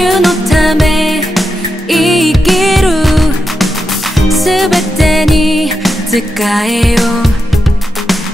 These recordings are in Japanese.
のため生きる。全てに使えよ。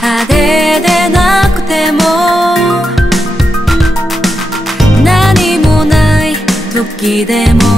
派手でなくても。何もない時でも。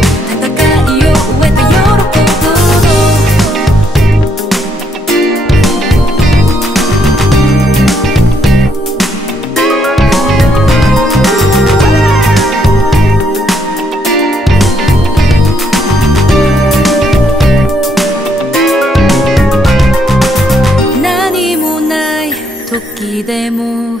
でも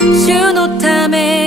主のため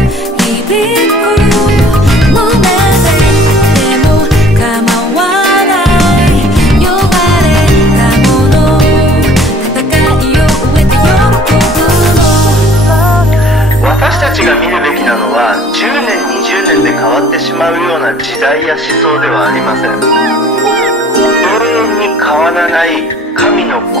ってしまうような時代や思想ではありません。永遠に変わらない神の子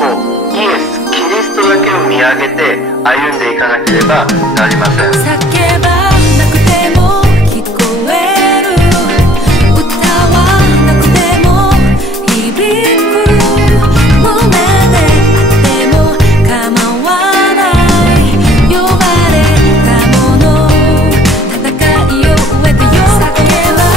イエス・キリストだけを見上げて歩んでいかなければなりません。